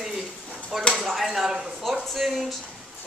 Sie heute unserer Einladung gefolgt sind.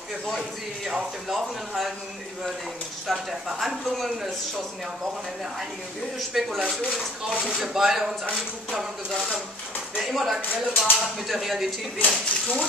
Wir wollten Sie auf dem Laufenden halten über den Stand der Verhandlungen. Es schossen ja am Wochenende einige wilde Spekulationen ins Kraut, wo wir beide uns angeguckt haben und gesagt haben, wer immer da Quelle war, hat mit der Realität wenig zu tun.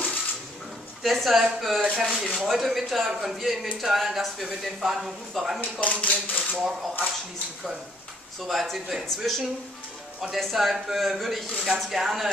Deshalb äh, kann ich Ihnen heute mitteilen, können wir Ihnen mitteilen, dass wir mit den Verhandlungen gut vorangekommen sind und morgen auch abschließen können. Soweit sind wir inzwischen. Und deshalb äh, würde ich Ihnen ganz gerne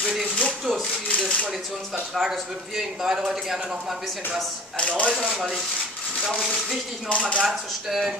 über den Duktus dieses Koalitionsvertrages würden wir Ihnen beide heute gerne noch mal ein bisschen was erläutern, weil ich glaube, es ist wichtig, noch mal darzustellen,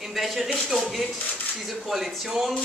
in welche Richtung geht diese Koalition,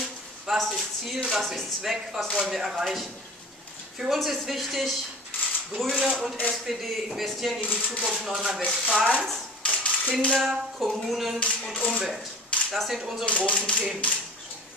was ist Ziel, was ist Zweck, was wollen wir erreichen. Für uns ist wichtig, Grüne und SPD investieren in die Zukunft Nordrhein-Westfalens, Kinder, Kommunen und Umwelt. Das sind unsere großen Themen.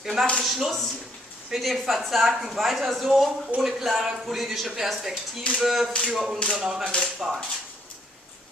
Wir machen Schluss mit dem Verzagen weiter so, ohne klare politische Perspektive für unser Nordrhein-Westfalen.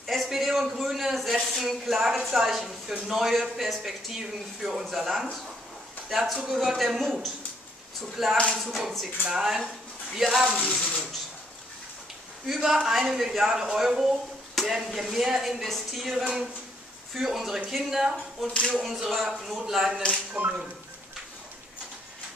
SPD und Grüne setzen klare Zeichen für neue Perspektiven für unser Land. Dazu gehört der Mut zu klaren Zukunftssignalen. Wir haben diesen Mut. Über eine Milliarde Euro werden wir mehr investieren für unsere Kinder und für unsere notleidenden Kommunen.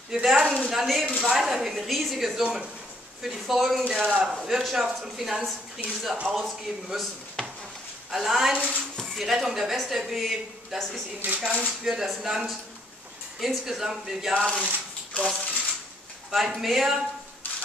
Wir werden daneben weiterhin riesige Summen für die Folgen der Wirtschafts- und Finanzkrise ausgeben müssen. Allein die Rettung der WestLB, das ist Ihnen bekannt, wird das Land insgesamt Milliarden kosten. Weit mehr,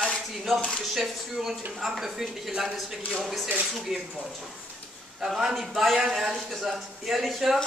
als die noch geschäftsführend im Amt befindliche Landesregierung bisher zugeben wollte. Da waren die Bayern ehrlich gesagt ehrlicher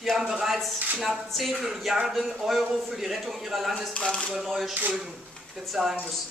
die haben bereits knapp 10 Milliarden Euro für die Rettung ihrer Landesbank über neue Schulden bezahlen müssen.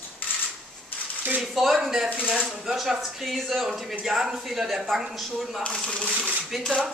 Für die Folgen der Finanz- und Wirtschaftskrise und die Milliardenfehler der Banken Schulden machen zu müssen, ist bitter,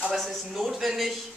aber es ist notwendig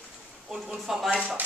und unvermeidbar.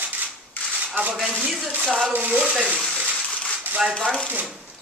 Aber wenn diese Zahlungen notwendig sind, weil Banken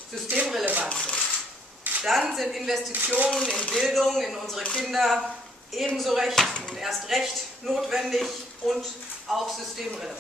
systemrelevant sind, dann sind Investitionen in Bildung, in unsere Kinder, ebenso recht und erst recht notwendig und auch systemrelevant.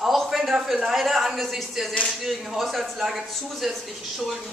Auch wenn dafür leider angesichts der sehr schwierigen Haushaltslage zusätzliche Schulden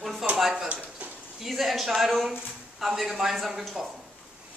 unvermeidbar sind. Diese Entscheidung haben wir gemeinsam getroffen.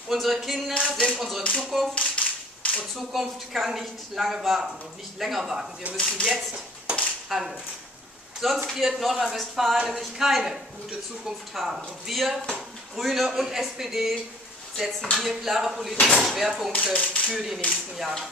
Unsere Kinder sind unsere Zukunft und Zukunft kann nicht lange warten und nicht länger warten. Wir müssen jetzt handeln. Sonst wird Nordrhein-Westfalen nämlich keine gute Zukunft haben. Und wir, Grüne und SPD, setzen hier klare politische Schwerpunkte für die nächsten Jahre.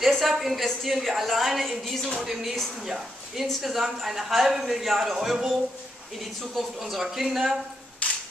Deshalb investieren wir alleine in diesem und im nächsten Jahr insgesamt eine halbe Milliarde Euro in die Zukunft unserer Kinder,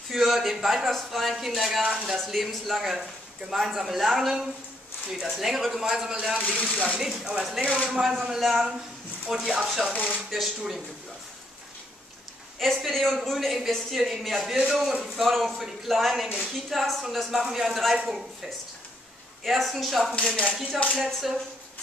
für den beitragsfreien Kindergarten, das lebenslange gemeinsame Lernen, nee, das längere gemeinsame Lernen, lebenslang nicht, aber das längere gemeinsame Lernen und die Abschaffung der Studiengebühren. SPD und Grüne investieren in mehr Bildung und die Förderung für die Kleinen in den Kitas und das machen wir an drei Punkten fest. Erstens schaffen wir mehr Kitaplätze,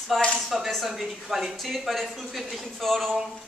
zweitens verbessern wir die Qualität bei der frühkindlichen Förderung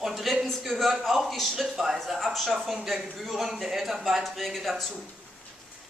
und drittens gehört auch die schrittweise Abschaffung der Gebühren der Elternbeiträge dazu.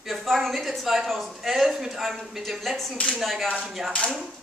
Wir fangen Mitte 2011 mit, einem, mit dem letzten Kindergartenjahr an.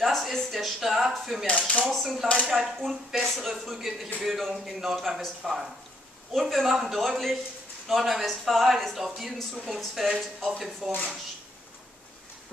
Das ist der Start für mehr Chancengleichheit und bessere frühkindliche Bildung in Nordrhein-Westfalen. Und wir machen deutlich, Nordrhein-Westfalen ist auf diesem Zukunftsfeld auf dem Vormarsch.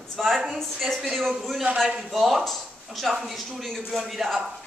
Zweitens, SPD und Grüne halten Wort und schaffen die Studiengebühren wieder ab.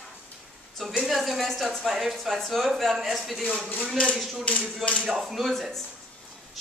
Zum Wintersemester 2011-2012 werden SPD und Grüne die Studiengebühren wieder auf Null setzen.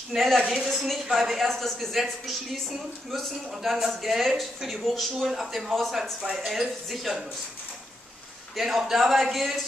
Schneller geht es nicht, weil wir erst das Gesetz beschließen müssen und dann das Geld für die Hochschulen ab dem Haushalt 2011 sichern müssen. Denn auch dabei gilt,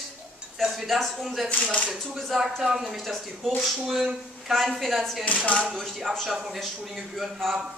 dass wir das umsetzen, was wir zugesagt haben, nämlich dass die Hochschulen keinen finanziellen Schaden durch die Abschaffung der Studiengebühren haben.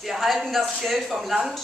Sie erhalten das Geld vom Land,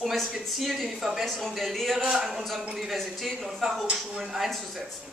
um es gezielt in die Verbesserung der Lehre an unseren Universitäten und Fachhochschulen einzusetzen.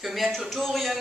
Für mehr Tutorien,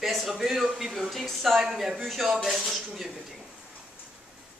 bessere Bibliothekszeiten, mehr Bücher, bessere Studienbedingungen.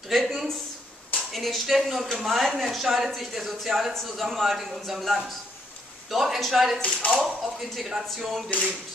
Drittens, in den Städten und Gemeinden entscheidet sich der soziale Zusammenhalt in unserem Land. Dort entscheidet sich auch, ob Integration gelingt.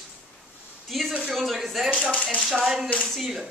Diese für unsere Gesellschaft entscheidenden Ziele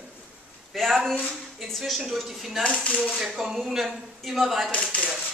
werden inzwischen durch die Finanznot der Kommunen immer weiter gefährdet.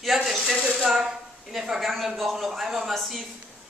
Hier hat der Städtetag in den vergangenen Wochen noch einmal massiv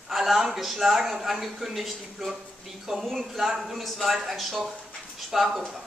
Alarm geschlagen und angekündigt, die, die Kommunen planten bundesweit ein Schock-Sparprogramm.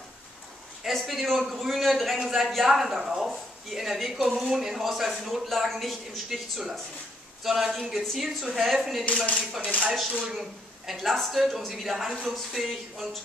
SPD und Grüne drängen seit Jahren darauf, die NRW-Kommunen in Haushaltsnotlagen nicht im Stich zu lassen, sondern ihnen gezielt zu helfen, indem man sie von den Altschulden entlastet, um sie wieder handlungsfähig und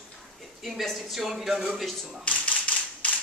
Investitionen wieder möglich zu machen.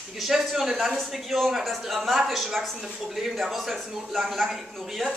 Die geschäftsführende Landesregierung hat das dramatisch wachsende Problem der Haushaltsnotlagen lange ignoriert.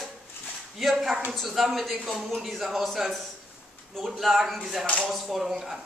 Wir packen zusammen mit den Kommunen diese Haushaltsnotlagen, diese Herausforderungen an.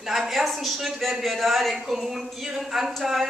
In einem ersten Schritt werden wir daher den Kommunen ihren Anteil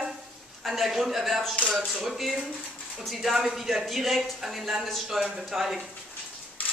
an der Grunderwerbssteuer zurückgeben und sie damit wieder direkt an den Landessteuern beteiligen.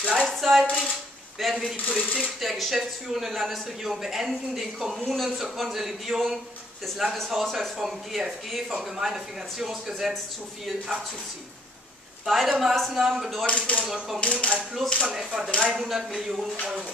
Gleichzeitig werden wir die Politik der geschäftsführenden Landesregierung beenden, den Kommunen zur Konsolidierung des Landeshaushalts vom GFG, vom Gemeindefinanzierungsgesetz, zu viel abzuziehen. Beide Maßnahmen bedeuten für unsere Kommunen ein Plus von etwa 300 Millionen Euro.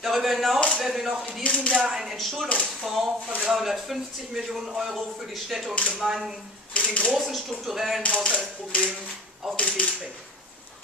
Darüber hinaus werden wir noch in diesem Jahr einen Entschuldungsfonds von 350 Millionen Euro für die Städte und Gemeinden mit den großen strukturellen Haushaltsproblemen auf den Weg bringen.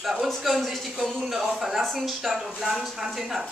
Bei uns können sich die Kommunen darauf verlassen, Stadt und Land Hand in Hand.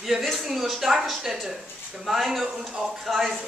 Wir wissen, nur starke Städte, Gemeinde und auch Kreise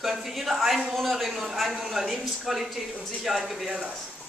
können für ihre Einwohnerinnen und Einwohner Lebensqualität und Sicherheit gewährleisten.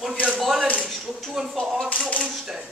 Und wir wollen die Strukturen vor Ort so umstellen,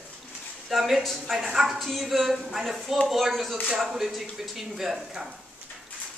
damit eine aktive, eine vorbeugende Sozialpolitik betrieben werden kann,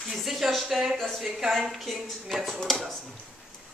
die sicherstellt, dass wir kein Kind mehr zurücklassen.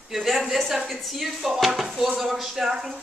Wir werden deshalb gezielt vor Ort die Vorsorge stärken,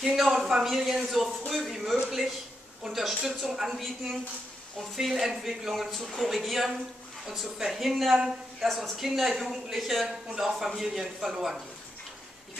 Kinder und Familien so früh wie möglich Unterstützung anbieten, um Fehlentwicklungen zu korrigieren und zu verhindern, dass uns Kinder, Jugendliche und auch Familien verloren gehen.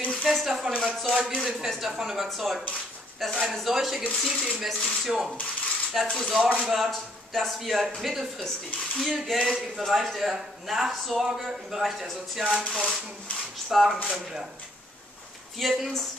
Ich bin fest davon überzeugt, wir sind fest davon überzeugt, dass eine solche gezielte Investition dazu sorgen wird, dass wir mittelfristig viel Geld im Bereich der Nachsorge, im Bereich der sozialen Kosten sparen können werden. Viertens,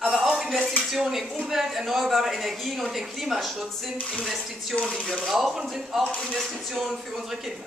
aber auch Investitionen in Umwelt, erneuerbare Energien und den Klimaschutz sind Investitionen, die wir brauchen, sind auch Investitionen für unsere Kinder.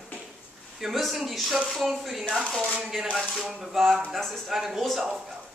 Wir müssen die Schöpfung für die nachfolgenden Generationen bewahren. Das ist eine große Aufgabe.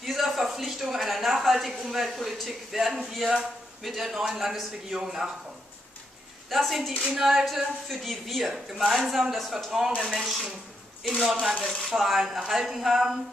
Dieser Verpflichtung einer nachhaltigen Umweltpolitik werden wir mit der neuen Landesregierung nachkommen. Das sind die Inhalte, für die wir gemeinsam das Vertrauen der Menschen in Nordrhein-Westfalen erhalten haben.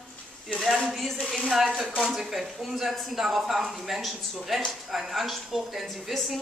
Wir werden diese Inhalte konsequent umsetzen. Darauf haben die Menschen zu Recht einen Anspruch, denn sie wissen,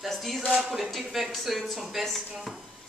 dass dieser Politikwechsel zum Besten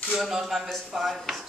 für Nordrhein-Westfalen ist.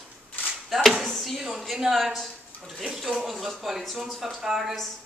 Das ist Ziel und Inhalt und Richtung unseres Koalitionsvertrages.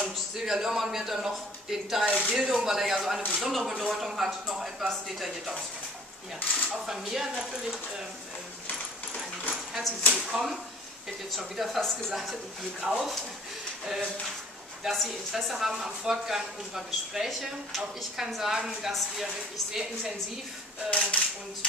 Und Silvia Lörmann wird dann noch den Teil Bildung, weil er ja so eine besondere Bedeutung hat, noch etwas detaillierter ausführen. Ja, auch von mir natürlich äh, äh, ein herzliches Willkommen. Ich hätte jetzt schon wieder fast gesagt, Glück auf, äh, dass Sie Interesse haben am Fortgang unserer Gespräche. Auch ich kann sagen, dass wir wirklich sehr intensiv äh,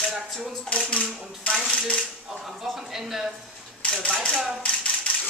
Redaktionsgruppen und Feinschliff auch am Wochenende äh, weiter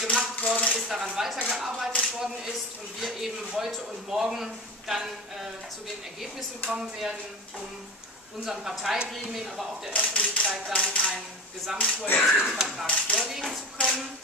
gemacht worden ist, daran weitergearbeitet worden ist und wir eben heute und morgen dann äh, zu den Ergebnissen kommen werden, um unseren Parteigremien, aber auch der Öffentlichkeit dann einen Gesamtkoalitionsvertrag vorlegen zu können.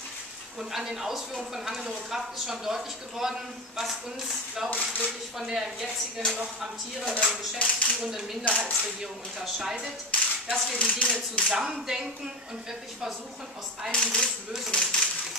Und an den Ausführungen von Hannelore Kraft ist schon deutlich geworden, was uns, glaube ich, wirklich von der jetzigen noch amtierenden, geschäftsführenden Minderheitsregierung unterscheidet, dass wir die Dinge zusammendenken und wirklich versuchen, aus einem Guss Lösungen zu finden.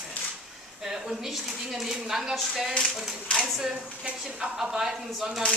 Äh, und nicht die Dinge nebeneinander stellen und in Einzelpäckchen abarbeiten, sondern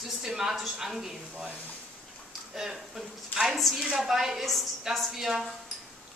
systematisch angehen wollen. Äh, und ein Ziel dabei ist, dass wir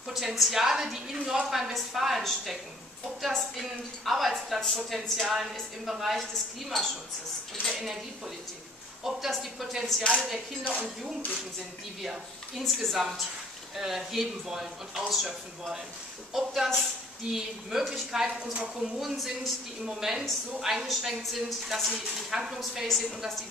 Potenziale, die in Nordrhein-Westfalen stecken, ob das in Arbeitsplatzpotenzialen ist im Bereich des Klimaschutzes und der Energiepolitik, ob das die Potenziale der Kinder und Jugendlichen sind, die wir insgesamt äh, heben wollen und ausschöpfen wollen, ob das die Möglichkeiten unserer Kommunen sind, die im Moment so eingeschränkt sind, dass sie nicht handlungsfähig sind und dass die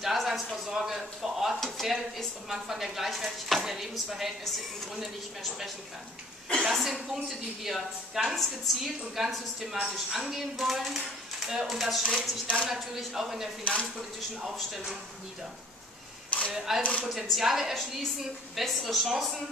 Daseinsvorsorge vor Ort gefährdet ist und man von der Gleichwertigkeit der Lebensverhältnisse im Grunde nicht mehr sprechen kann. Das sind Punkte, die wir ganz gezielt und ganz systematisch angehen wollen und das schlägt sich dann natürlich auch in der finanzpolitischen Aufstellung nieder. Äh, also Potenziale erschließen, bessere Chancen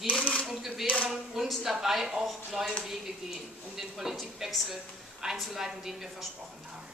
geben und gewähren und dabei auch neue Wege gehen, um den Politikwechsel einzuleiten, den wir versprochen haben.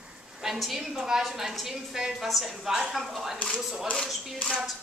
Ein Themenbereich und ein Themenfeld, was ja im Wahlkampf auch eine große Rolle gespielt hat,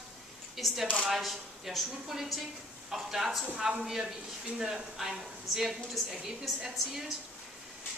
ist der Bereich der Schulpolitik. Auch dazu haben wir, wie ich finde, ein sehr gutes Ergebnis erzielt.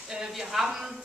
Äh, wir haben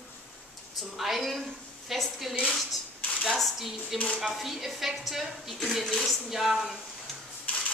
zum einen festgelegt, dass die Demografieeffekte, die in den nächsten Jahren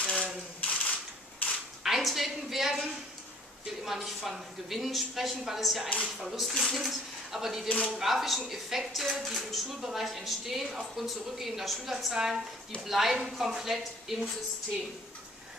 ähm, eintreten werden, ich will immer nicht von Gewinnen sprechen, weil es ja eigentlich Verluste sind, aber die demografischen Effekte, die im Schulbereich entstehen, aufgrund zurückgehender Schülerzahlen, die bleiben komplett im System.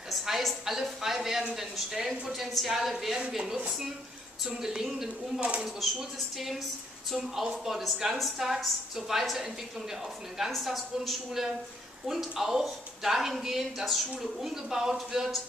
Das heißt, alle frei werdenden Stellenpotenziale werden wir nutzen zum gelingenden Umbau unseres Schulsystems, zum Aufbau des Ganztags, zur Weiterentwicklung der offenen Ganztagsgrundschule und auch dahingehend, dass Schule umgebaut wird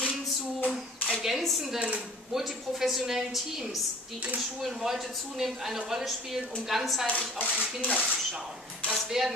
hin zu ergänzenden multiprofessionellen Teams, die in Schulen heute zunehmend eine Rolle spielen, um ganzheitlich auf die Kinder zu schauen. Das werden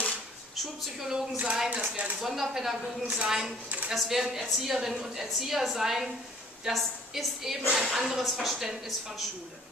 Schulpsychologen sein, das werden Sonderpädagogen sein, das werden Erzieherinnen und Erzieher sein. Das ist eben ein anderes Verständnis von Schule.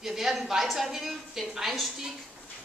Wir werden weiterhin den Einstieg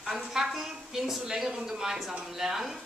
anpacken hin zu längerem gemeinsamen Lernen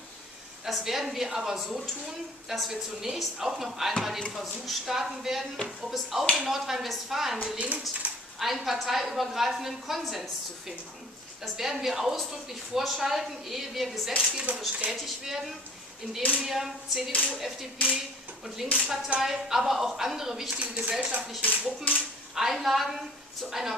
das werden wir aber so tun, dass wir zunächst auch noch einmal den Versuch starten werden, ob es auch in Nordrhein-Westfalen gelingt, einen parteiübergreifenden Konsens zu finden. Das werden wir ausdrücklich vorschalten, ehe wir gesetzgeberisch tätig werden, indem wir CDU, FDP und Linkspartei, aber auch andere wichtige gesellschaftliche Gruppen einladen zu einer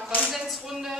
Konsensrunde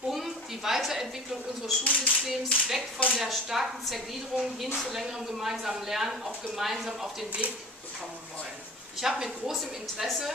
um die Weiterentwicklung unseres Schulsystems weg von der starken Zergliederung hin zu längerem gemeinsamen Lernen auch gemeinsam auf den Weg bekommen wollen. Ich habe mit großem Interesse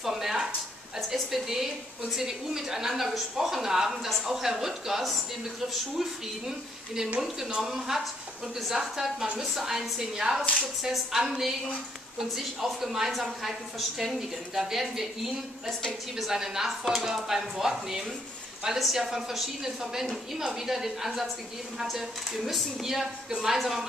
vermerkt, als SPD und CDU miteinander gesprochen haben, dass auch Herr Rüttgers den Begriff Schulfrieden in den Mund genommen hat und gesagt hat, man müsse einen Zehn-Jahres-Prozess anlegen und sich auf Gemeinsamkeiten verständigen. Da werden wir ihn respektive seine Nachfolger beim Wort nehmen weil es ja von verschiedenen Verbänden immer wieder den Ansatz gegeben hatte, wir müssen hier gemeinsam an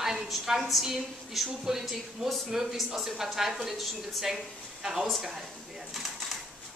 einen Strang ziehen, die Schulpolitik muss möglichst aus dem parteipolitischen Gezänk herausgehalten werden.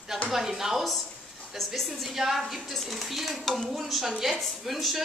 Darüber hinaus, das wissen Sie ja, gibt es in vielen Kommunen schon jetzt Wünsche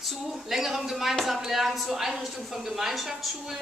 zu längerem gemeinsamen Lernen, zur Einrichtung von Gemeinschaftsschulen.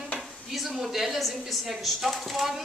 Diese Modelle sind bisher gestoppt worden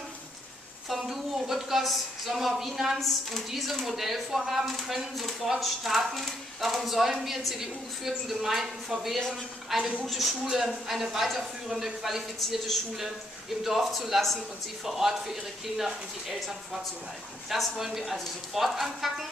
vom Duo Rüttgers Sommer-Wienans und diese Modellvorhaben können sofort starten. Warum sollen wir CDU-geführten Gemeinden verwehren, eine gute Schule, eine weiterführende, qualifizierte Schule im Dorf zu lassen und sie vor Ort für ihre Kinder und die Eltern vorzuhalten? Das wollen wir also sofort anpacken.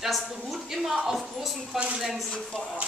Das beruht immer auf großen Konsensen vor Ort.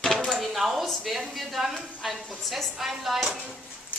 Darüber hinaus werden wir dann einen Prozess einleiten,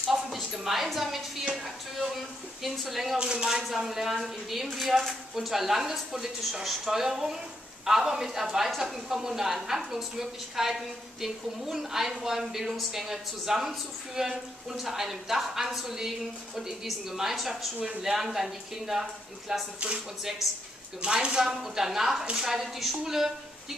hoffentlich gemeinsam mit vielen Akteuren hin zu längerem gemeinsamen Lernen, indem wir unter landespolitischer Steuerung, aber mit erweiterten kommunalen Handlungsmöglichkeiten den Kommunen einräumen, Bildungsgänge zusammenzuführen, unter einem Dach anzulegen und in diesen Gemeinschaftsschulen lernen dann die Kinder in Klassen 5 und 6 gemeinsam. Und danach entscheidet die Schule, die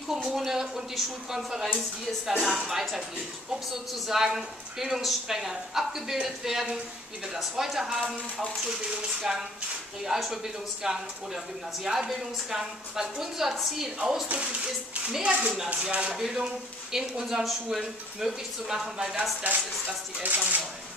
Kommune und die Schulkonferenz, wie es danach weitergeht. Ob sozusagen Bildungsstränge abgebildet werden, wie wir das heute haben, Hauptschulbildungsgang, Realschulbildungsgang oder Gymnasialbildungsgang, weil unser Ziel ausdrücklich ist, mehr gymnasiale Bildung in unseren Schulen möglich zu machen, weil das das ist, was die Eltern wollen.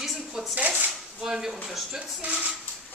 Diesen Prozess wollen wir unterstützen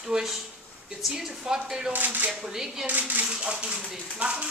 durch gezielte Fortbildung der Kollegien, die sich auf diesen Weg machen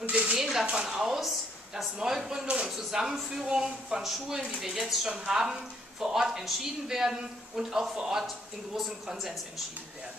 und wir gehen davon aus, dass Neugründung und Zusammenführung von Schulen, die wir jetzt schon haben, vor Ort entschieden werden und auch vor Ort in großem Konsens entschieden werden.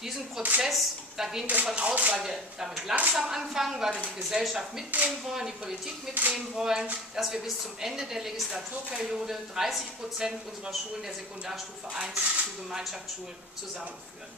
Diesen Prozess, da gehen wir von aus, weil wir damit langsam anfangen, weil wir die Gesellschaft mitnehmen wollen, die Politik mitnehmen wollen, dass wir bis zum Ende der Legislaturperiode 30 Prozent unserer Schulen der Sekundarstufe 1 zu Gemeinschaftsschulen zusammenführen.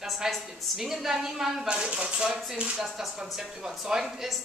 Das heißt, wir zwingen da niemanden, weil wir überzeugt sind, dass das Konzept überzeugend ist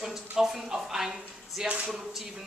und hoffen auf einen sehr produktiven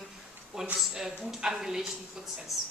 und äh, gut angelegten Prozess.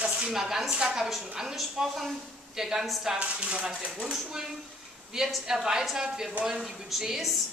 Das Thema Ganztag habe ich schon angesprochen. Der Ganztag im Bereich der Grundschulen wird erweitert. Wir wollen die Budgets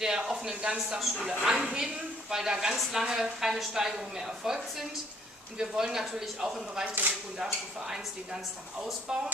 der offenen Ganztagsschule anheben, weil da ganz lange keine Steigerungen mehr erfolgt sind. Und wir wollen natürlich auch im Bereich der Sekundarstufe 1 den Ganztag ausbauen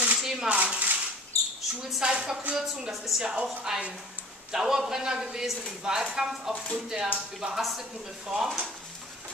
zum Thema Schulzeitverkürzung. Das ist ja auch ein Dauerbrenner gewesen im Wahlkampf aufgrund der überhasteten Reform.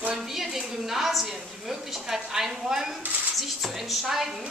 Wollen wir den Gymnasien die Möglichkeit einräumen, sich zu entscheiden,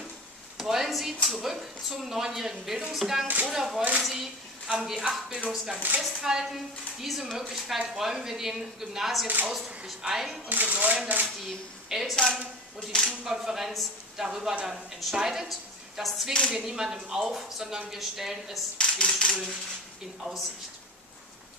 wollen sie zurück zum neunjährigen Bildungsgang oder wollen sie am G8-Bildungsgang festhalten. Diese Möglichkeit räumen wir den Gymnasien ausdrücklich ein und wir wollen, dass die Eltern und die Schulkonferenz darüber dann entscheidet. Das zwingen wir niemandem auf, sondern wir stellen es den Schulen in Aussicht.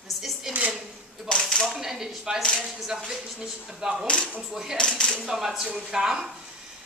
Es ist in den, über das Wochenende, ich weiß ehrlich gesagt wirklich nicht warum und woher diese Information kam,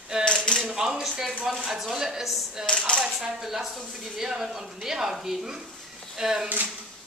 äh, in den Raum gestellt worden, als solle es äh, Arbeitszeitbelastung für die Lehrerinnen und Lehrer geben.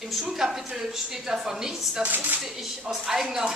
Im Schulkapitel steht davon nichts, das wusste ich aus eigener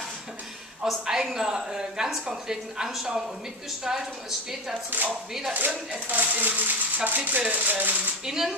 aus eigener äh, ganz konkreten Anschauung und Mitgestaltung. Es steht dazu auch weder irgendetwas im Kapitel ähm, Innen,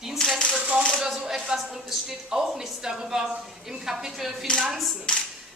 Dienstrechtsreform oder so etwas und es steht auch nichts darüber im Kapitel Finanzen.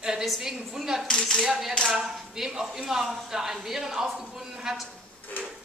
Äh, deswegen wundert mich sehr, wer da, wem auch immer da ein Wehren aufgebunden hat.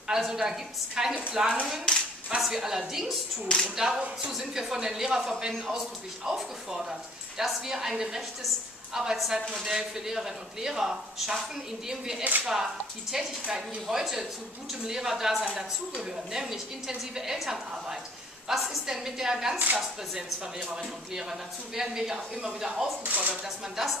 Also da gibt es keine Planungen. Was wir allerdings tun, und dazu sind wir von den Lehrerverbänden ausdrücklich aufgefordert, dass wir ein gerechtes Arbeitszeitmodell für Lehrerinnen und Lehrer schaffen, indem wir etwa die Tätigkeiten, die heute zu gutem Lehrerdasein dazugehören, nämlich intensive Elternarbeit, was ist denn mit der Ganztagspräsenz von Lehrerinnen und Lehrern? Dazu werden wir ja auch immer wieder aufgefordert, dass man das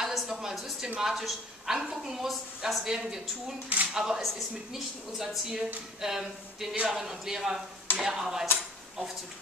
alles nochmal systematisch angucken muss. Das werden wir tun, aber es ist mitnichten unser Ziel, ähm, den Lehrerinnen und Lehrern mehr Arbeit aufzutun.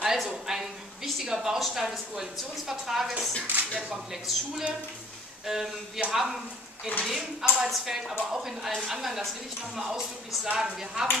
Also ein wichtiger Baustein des Koalitionsvertrages, der Komplex Schule. Ähm, wir haben in dem Arbeitsfeld, aber auch in allen anderen, das will ich nochmal ausdrücklich sagen, wir haben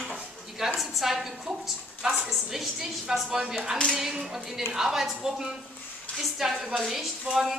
die ganze Zeit geguckt, was ist richtig, was wollen wir anlegen und in den Arbeitsgruppen ist dann überlegt worden,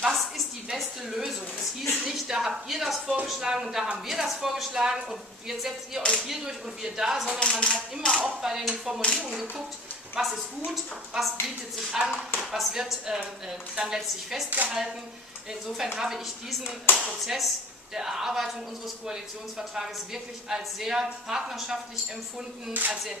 was ist die beste Lösung. Es hieß nicht, da habt ihr das vorgeschlagen und da haben wir das vorgeschlagen und jetzt setzt ihr euch hier durch und wir da, sondern man hat immer auch bei den Formulierungen geguckt, was ist gut, was bietet sich an, was wird äh, äh, dann letztlich festgehalten. Insofern habe ich diesen Prozess der Erarbeitung unseres Koalitionsvertrages wirklich als sehr partnerschaftlich empfunden, als sehr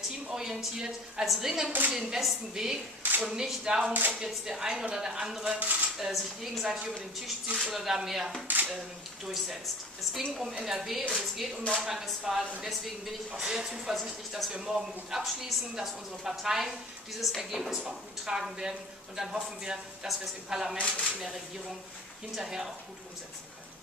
teamorientiert, als Ringen um den besten Weg und nicht darum, ob jetzt der eine oder der andere äh, sich gegenseitig über den Tisch zieht oder da mehr ähm, durchsetzt. Es ging um NRW und es geht um Nordrhein-Westfalen und deswegen bin ich auch sehr zuversichtlich, dass wir morgen gut abschließen, dass unsere Parteien dieses Ergebnis auch gut tragen werden und dann hoffen wir, dass wir es im Parlament und in der Regierung hinterher auch gut umsetzen können.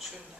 Schönen Dank.